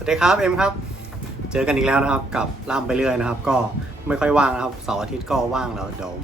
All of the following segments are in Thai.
สวัสดีครับเอ็มครับ เจอกันอีกแล้วนะครับกับล่ำไปเรื่อยนะครับ ก็ไม่ค่อยว่างนะครับเสาร์อาทิตย์ก็ว่างแล้วเดี๋ยว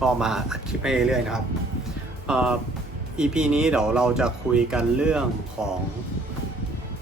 ก็มาอัดคลิปให้เรื่อยนะครับเอ่อ EP นี้เดี๋ยวเราจะคุยกันเรื่องของ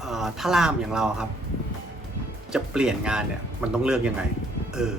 เอ่อถ้าล่ามอย่างเราครับ จะเปลี่ยนงานเนี่ยมันต้องเลือกยังไง เออ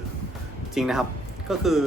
จริงนะครับก็คือ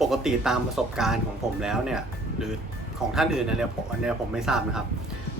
ปกติตามประสบการณ์ของผมแล้วเนี่ย หรือของท่านอื่นนะเนี่ยผมเนี้ยผมไม่ทราบนะครับ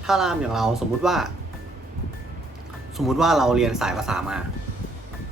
ถ้าล่ามอย่างเราสมมุติว่า มมุติว่าเราเรียนสายภาษามา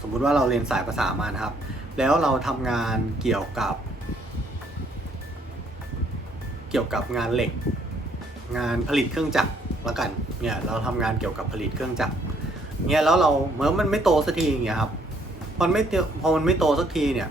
สมมุติว่าเราเรียนสายภาษามานะครับ แล้วเราทำงานเกี่ยวกับ เกี่ยวกับงานเหล็ก งานผลิตเครื่องจักรละกันเนี่ยเราทำงานเกี่ยวกับผลิตเครื่องจักรเนี่ยแล้วเราเมื่อมันไม่โตสักทีอย่างเงี้ยครับพอมันไม่พอมันไม่โตสักทีเนี่ย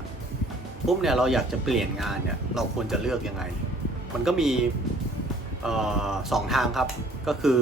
ปุ๊บเนี่ยเราอยากจะเปลี่ยนงานเนี่ยเราควรจะเลือกยังไง มันก็มีออสองทางครับก็คือ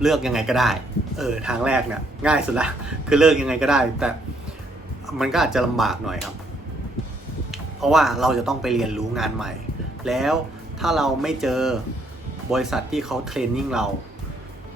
เลือกยังไงก็ได้ เออทางแรกเนี่ยง่ายสุดละคือเลือกยังไงก็ได้ แต่มันก็อาจจะลำบากหน่อยครับ เพราะว่าเราจะต้องไปเรียนรู้งานใหม่ แล้วถ้าเราไม่เจอบริษัทที่เขาเทรนนิ่งเรา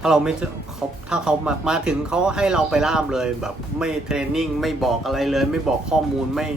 ถ้าเราไม่เจอเขาถ้าเขามามาถึงเขาให้เราไปล่ามเลยแบบไม่เทรนนิ่งไม่บอกอะไรเลย ไม่บอกข้อมูลไม่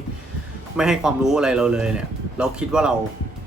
ไม่ให้ความรู้อะไรเราเลยเนี่ย เราคิดว่าเรา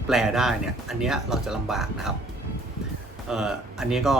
แปลได้เนี่ย อันเนี้ยเราจะลำบากนะครับ เอ่ออันนี้ก็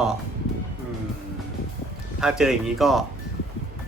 ถ้าเจออย่างนี้ก็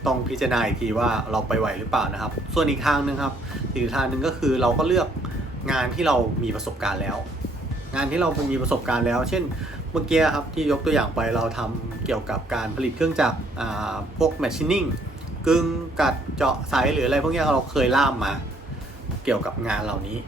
ต้องพิจารณาอีกทีว่าเราไปไหวหรือเปล่านะครับ ส่วนอีกทางหนึ่งครับอีกทางหนึ่งก็คือเราก็เลือกงานที่เรามีประสบการณ์แล้ว งานที่เรามีประสบการณ์แล้ว เช่นเมื่อกี้ครับที่ยกตัวอย่างไปเราทำเกี่ยวกับการผลิตเครื่องจักรอ่าพวกแมชชีนิ่งกึ่งกัดเจาะสายหรืออะไรพวกนี้เราเคยล่ามมา เกี่ยวกับงานเหล่านี้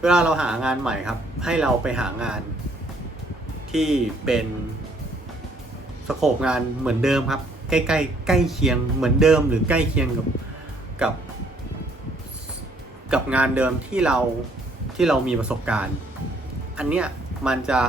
เวลาเราหางานใหม่ครับ ให้เราไปหางานที่เป็น สโคปงานเหมือนเดิมครับ ใกล้ๆใกล้เคียงเหมือนเดิมหรือใกล้เคียงกับกับ กับงานเดิมที่เราที่เรามีประสบการณ์ อันเนี้ยมันจะ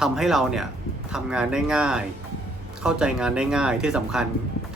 ทำให้เราเนี่ยทำงานได้ง่าย เข้าใจงานได้ง่ายที่สำคัญ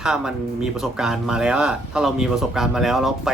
ถ้ามันมีประสบการณ์มาแล้วอะถ้าเรามีประสบการณ์มาแล้วเราไป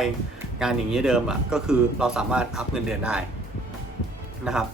งานอย่างนี้เดิมอะก็คือเราสามารถอัพเงินเดือนได้นะครับ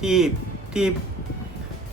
ที่ที่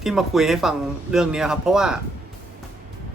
ที่มาคุยให้ฟังเรื่องนี้ครับ เพราะว่า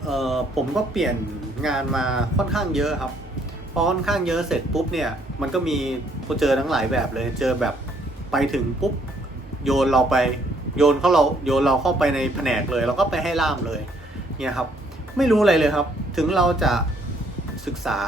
เออผมก็เปลี่ยนงานมาค่อนข้างเยอะครับพอค่อนข้างเยอะเสร็จปุ๊บเนี่ย มันก็มีเจอทั้งหลายแบบเลย เจอแบบไปถึงปุ๊บโยนเราไปโยนเขาเราโยนเราเข้าไปในแผนกเลย เราก็ไปให้ล่ามเลยเนี่ยครับ ไม่รู้อะไรเลยครับ ถึงเราจะศึกษา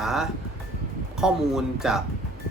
ข้อมูลจาก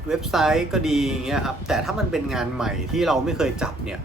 เว็บไซต์ก็ดีอย่างเงี้ยครับ แต่ถ้ามันเป็นงานใหม่ที่เราไม่เคยจับเนี่ย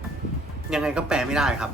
ยังไงก็แปลไม่ได้ครับ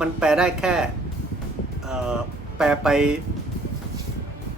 มันแปลได้แค่แปลไป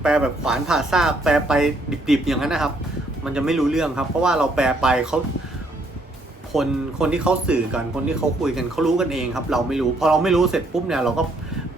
แปลแบบขวานผ่าซากแปลไปดิบๆอย่างนั้นนะครับ มันจะไม่รู้เรื่องครับ เพราะว่าเราแปลไปเขาคนคนที่เขาสื่อกันคนที่เขาคุยกันเขารู้กันเองครับ เราไม่รู้พอเราไม่รู้เสร็จปุ๊บเนี่ยเราก็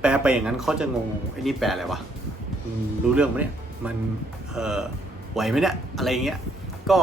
แปลไปอย่างนั้นเขาจะงงไอ้นี่แปลอะไรวะรู้เรื่องไหมเนี่ยมันเออไหวไหมเนี่ยอะไรเงี้ยก็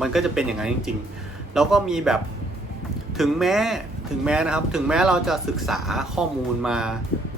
มันก็จะเป็นอย่างนั้นจริง ๆ แล้วก็มีแบบถึงแม้ ถึงแม้นะครับถึงแม้เราจะศึกษาข้อมูลมา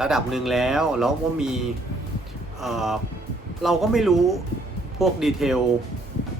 ระดับหนึ่งแล้วแล้วก็มีเเราก็ไม่รู้พวกดีเทล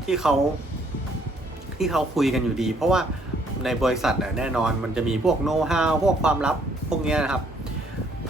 ที่เขาที่เขาคุยกันอยู่ดี เพราะว่าในบริษัทน่ะแน่นอนมันจะมีพวกโน้ตฮาวพวกความลับพวกนี้นะครับ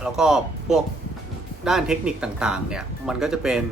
แล้วก็พวกด้านเทคนิคต่างๆเนี่ยมันก็จะเป็น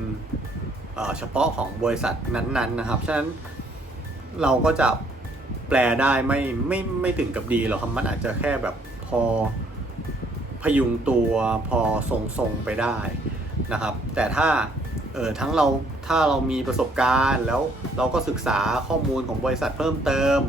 เเฉพาะของบริษัทนั้นๆนะครับ ฉะนั้นเราก็จะ แปลได้ไม่ไม่ไม่ถึงกับดีหรอกครับมันอาจจะแค่แบบพอพยุงตัวพอทรงๆไปได้นะครับ แต่ถ้าเออทั้งเราถ้าเรามีประสบการณ์แล้วเราก็ศึกษาข้อมูลของบริษัทเพิ่มเติม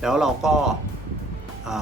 แล้วเราก็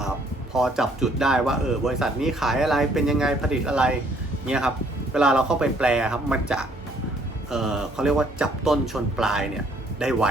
าพอจับจุดได้ว่าเออบริษัทนี้ขายอะไรเป็นยังไงผลิตอะไรเนี่ยครับเวลาเราเข้าไปแปลครับมันจะเออเขาเรียกว่าจับต้นชนปลายเนี่ยได้ไว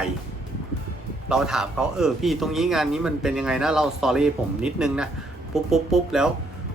เราถามเขาเออพี่ตรงนี้งานนี้มันเป็นยังไงนะเราสตอรี่ผมนิดนึงนะปุ๊บปุ๊บปุ๊บแล้ว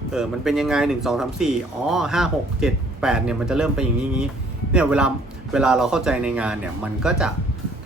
เออมันเป็นยังไงหนึ่งสองสามสี่อ๋อห้าหกเจ็ดแปดเนี่ยมันจะเริ่มเป็นอย่างนี้นี้เนี่ยเวลาเวลาเราเข้าใจในงานเนี่ยมันก็จะ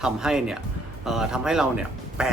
ทำให้เนี่ยเอ่อทำให้เราเนี่ยแปล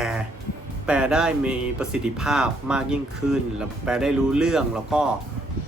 แปลได้มีประสิทธิภาพมากยิ่งขึ้นแล้วแปลได้รู้เรื่องแล้วก็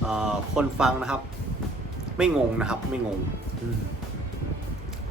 เอ่อคนฟังนะครับ ไม่งงนะครับไม่งงอืม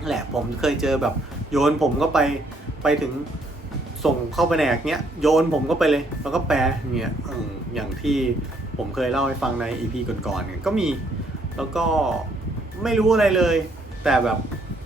แหละผมเคยเจอแบบโยนผมก็ไป ไปถึงส่งเข้าไปแหนกเนี้ยโยนผมก็ไปเลย แล้วก็แปลเงี้ยอย่างที่ผมเคยเล่าให้ฟังในอีพีก่อนๆเนี่ยก็มี แล้วก็ไม่รู้อะไรเลย แต่แบบ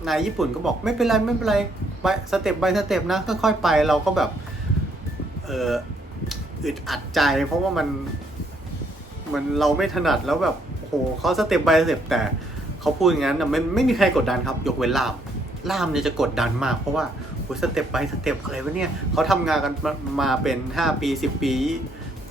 นายญี่ปุ่นก็บอกไม่เป็นไรไม่เป็นไรไปสเต็ปไปสเต็ปนะค่อยๆไปเราก็แบบเอออึดอัดใจ เพราะว่ามันมันเราไม่ถนัดแล้วแบบโหเขาสเต็ปไปสเต็ปแต่เขาพูดอย่างนั้นน่ะไม่ไม่มีใครกดดันครับ ยกเว้นล่ามล่ามเนี่ยจะกดดันมาก เพราะว่า สเต็ปไปสเต็ปอะไรวะเนี่ยเขาทำงานกันมาเป็นห้าปีสิบปี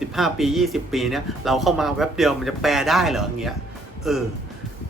สิบห้าปียี่สิบปีเนี่ยเราเข้ามาแว็บเดียวมันจะแปลได้เหรออย่างเงี้ยเออ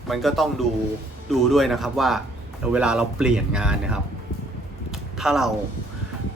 มันก็ต้องดูดูด้วยนะครับว่าเวลาเราเปลี่ยนงานนะครับ ถ้าเรา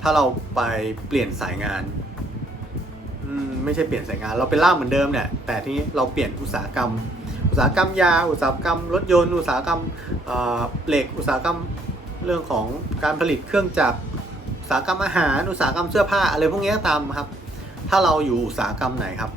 ถ้าเราไปเปลี่ยนสายงานอืมไม่ใช่เปลี่ยนสายงาน เราเป็นล่ามเหมือนเดิมเนี่ยแต่ที่เราเปลี่ยนอุตสาหกรรม อุตสาหกรรมยา อุตสาหกรรมรถยนต์ อุตสาหกรรมเอ่อเหล็กอุตสาหกรรม เรื่องของการผลิตเครื่องจักรอุตสาหกรรมอาหารอุตสาหกรรมเสื้อผ้าอะไรพวกนี้ตามครับ ถ้าเราอยู่อุตสาหกรรมไหนครับ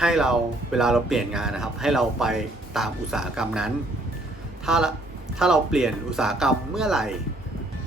ให้เราเวลาเราเปลี่ยนงานนะครับ ให้เราไปตามอุตสาหกรรมนั้น ถ้าละถ้าเราเปลี่ยนอุตสาหกรรมเมื่อไหร่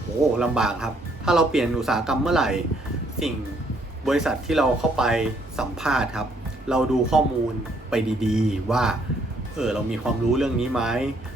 โอ้ลำบากครับ ถ้าเราเปลี่ยนอุตสาหกรรมเมื่อไหร่ สิ่งบริษัทที่เราเข้าไปสัมภาษณ์ครับ เราดูข้อมูลไปดีๆ ว่า เออเรามีความรู้เรื่องนี้ไหม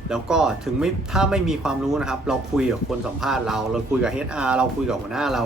แล้วก็ถึงไม่ถ้าไม่มีความรู้นะครับ เราคุยกับคนสัมภาษณ์เรา เราคุยกับ HR เราคุยกับหัวหน้าเรา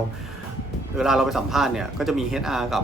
เวลาเราไปสัมภาษณ์เนี่ยก็จะมี HR กับ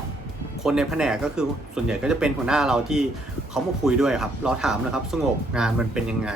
คนในแผนกก็คือส่วนใหญ่ก็จะเป็นหัวหน้าเราที่เขามาคุยด้วยครับ เราถามนะครับสงบงานมันเป็นยังไง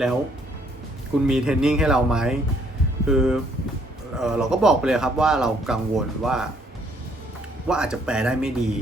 แล้วคุณมีเทรนนิ่งให้เราไหมคือเออเราก็บอกไปเลยครับว่าเรากังวลว่า ว่าอาจจะแปลได้ไม่ดี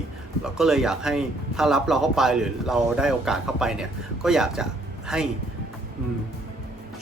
เราก็เลยอยากให้ถ้ารับเราเข้าไปหรือเราได้โอกาสเข้าไปเนี่ยก็อยากจะให้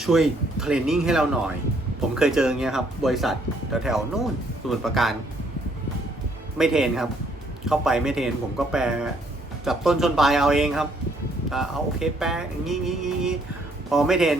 ช่วยเทรนนิ่งให้เราหน่อย ผมเคยเจออย่างเงี้ยครับ บริษัทแถวๆนู่นสมุทรปราการ ไม่เทรนครับ เข้าไปไม่เทรนผมก็แปลจับต้นชนปลายเอาเองครับเอาโอเคแปลอย่างงี้งี้งี้งี้พอไม่เทรน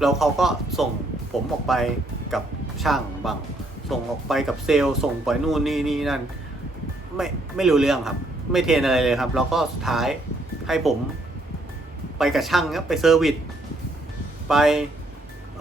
แล้วเขาก็ส่งผมออกไปกับช่างบางส่งออกไปกับเซลล์ส่งไปนู่นนี่นี่นั่น ไม่ไม่รู้เรื่องครับ ไม่เทรนอะไรเลยครับ แล้วก็สุดท้ายให้ผมไปกับช่างครับไปเซอร์วิสไป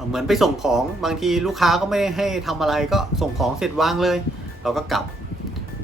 เหมือนไปส่งของบางทีลูกค้าก็ไม่ให้ทำอะไรก็ส่งของเสร็จวางเลย เราก็กลับ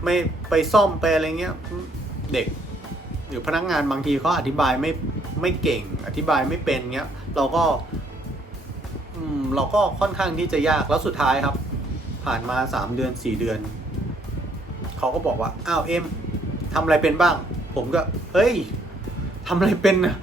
ไม่ไปซ่อมไปอะไรเงี้ยเด็ก หรือพนักงานบางทีเขาอธิบายไม่ไม่เก่ง อธิบายไม่เป็นเงี้ย เราก็อืมเราก็ค่อนข้างที่จะยากแล้วสุดท้ายครับ ผ่านมาสามเดือนสี่เดือน เขาก็บอกว่าอ้าวเอ็มทำอะไรเป็นบ้าง ผมก็ เฮ้ยทำอะไรเป็นนะ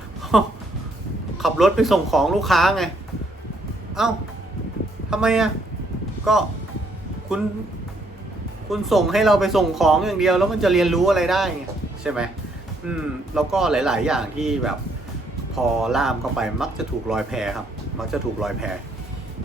ขับรถไปส่งของลูกค้าไง เอ้าทำไมอะ ก็คุณ คุณส่งให้เราไปส่งของอย่างเดียว แล้วมันจะเรียนรู้อะไรได้ไงใช่ไหมอืม แล้วก็หลาย ๆ อย่างที่แบบ พอล่ามเข้าไปมักจะถูกลอยแพครับ มักจะถูกลอยแพ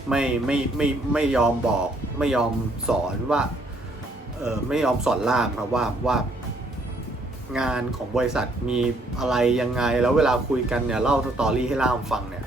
ไม่ไม่ไม่ไม่ยอมบอก ไม่ยอมสอนว่า เออไม่ยอมสอนล่ามครับว่าว่างานของบริษัทมีอะไรยังไงแล้วเวลาคุยกันเนี่ยเล่าสตอรี่ให้ล่ามฟังเนี่ย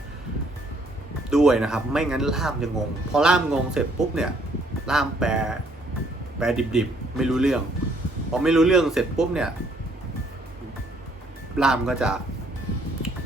ด้วยนะครับ ไม่งั้นล่ามจะงง พอล่ามงงเสร็จปุ๊บเนี่ยล่ามแปลแปลดิบๆ ไม่รู้เรื่องพอไม่รู้เรื่องเสร็จปุ๊บเนี่ยล่ามก็จะ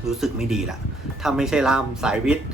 รู้สึกไม่ดีละถ้าไม่ใช่ล่ามสายวิทย์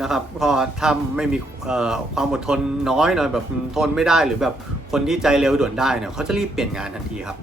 นะครับพอถ้าไม่มีความอดทนน้อยหน่อยแบบทนไม่ได้หรือแบบ คนที่ใจเร็วด่วนได้เนี่ยเขาจะรีบเปลี่ยนงานทันทีครับ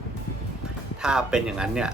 ถ้าเป็นอย่างนั้นเนี่ย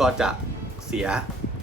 ก็จะเสีย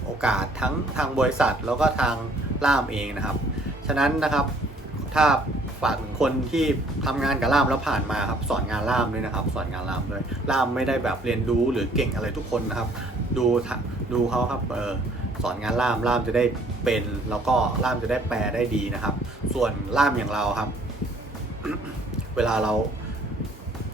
โอกาสทั้งทางบริษัทแล้วก็ทางล่ามเองนะครับ ฉะนั้นนะครับถ้าฝากถึงคนที่ทำงานกับล่ามแล้วผ่านมาครับสอนงานล่ามด้วยนะครับ สอนงานล่ามด้วยล่ามไม่ได้แบบเรียนรู้หรือเก่งอะไรทุกคนนะครับ ดูทะดูเขาครับเออสอนงานล่ามล่ามจะได้เป็น แล้วก็ล่ามจะได้แปลได้ดีนะครับ ส่วนล่ามอย่างเราครับ เวลาเรา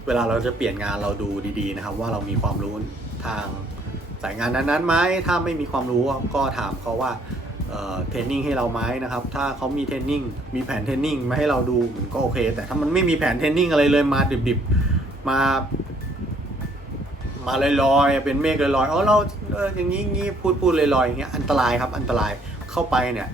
เวลาเราจะเปลี่ยนงานเราดูดีๆนะครับ ว่าเรามีความรู้ทางสายงานนั้นๆไหมถ้าไม่มีความรู้ก็ถามเขาว่าเทรนนิ่งให้เราไหมนะครับ ถ้าเขามีเทรนนิ่ง มีแผนเทรนนิ่งมาให้เราดูมันก็โอเค แต่ถ้ามันไม่มีแผนเทรนนิ่งอะไรเลยมาดิบๆ มา มาลอยๆ เป็นเมฆลอยๆอ๋อเราเอออย่างนี้งี้พูดพูดลอยๆอย่างเงี้ย อันตรายครับ อันตรายเข้าไปเนี่ย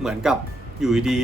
เหมือนกับอยู่ดี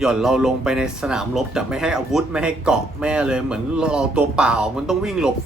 หย่อนเราลงไปในสนามรบแต่ไม่ให้อาวุธไม่ให้เกราะแม่เลยเหมือนเราตัวเปล่า มันต้องวิ่งหลบ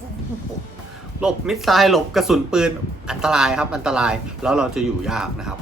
หลบมิสไซล์หลบกระสุนปืนอันตรายครับ อันตรายแล้วเราจะอยู่ยากนะครับ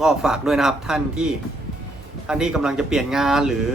ก็ฝากด้วยนะครับท่านที่ท่านที่กำลังจะเปลี่ยนงานหรือ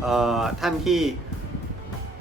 เออท่านที่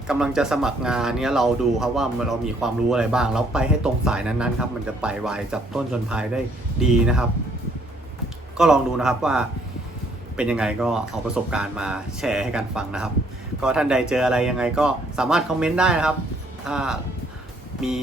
กำลังจะสมัครงานเนี้ยเราดูครับว่าเรามีความรู้อะไรบ้าง แล้วไปให้ตรงสายนั้นๆครับ มันจะไปไวจับต้นจนปลายได้ดีนะครับ ก็ลองดูนะครับว่า เป็นยังไงก็เอาประสบการณ์มาแชร์ให้กันฟังนะครับ ก็ท่านใดเจออะไรยังไงก็สามารถคอมเมนต์ได้นะครับ ถ้ามี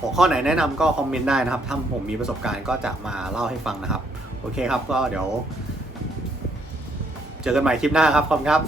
หัวข้อไหนแนะนำก็คอมเมนต์ได้นะครับ ถ้าผมมีประสบการณ์ก็จะมาเล่าให้ฟังนะครับ โอเคครับก็เดี๋ยว เจอกันใหม่คลิปหน้าครับขอบคุณครับ